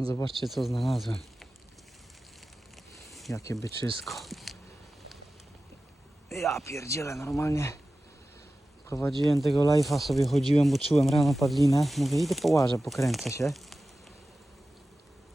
Zobaczcie co znalazłem. Jakie byczysko. Ja pierdzielę normalnie. Prowadziłem tego live'a, sobie chodziłem, bo czułem rano padlinę. Mówię, idę połażę, pokręcę się.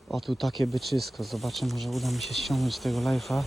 O, tu takie byczysko. Zobaczę, może uda mi się ściągnąć tego live'a.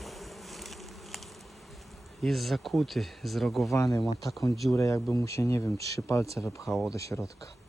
Jest zakuty, zrogowany, ma taką dziurę, jakby mu się, nie wiem, trzy palce wepchało do środka.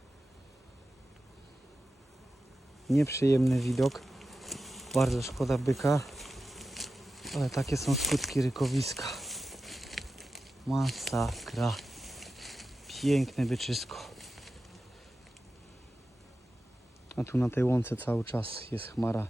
Nieprzyjemny widok. Bardzo szkoda byka. Ale takie są skutki rykowiska. Masakra. Piękne byczysko. A tu na tej łące cały czas jest chmara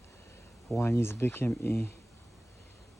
łani z bykiem i,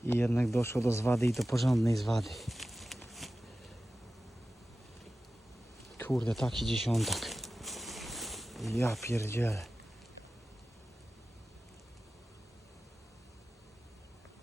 i jednak doszło do zwady i do porządnej zwady. Kurde, taki dziesiątak. Ja pierdzielę.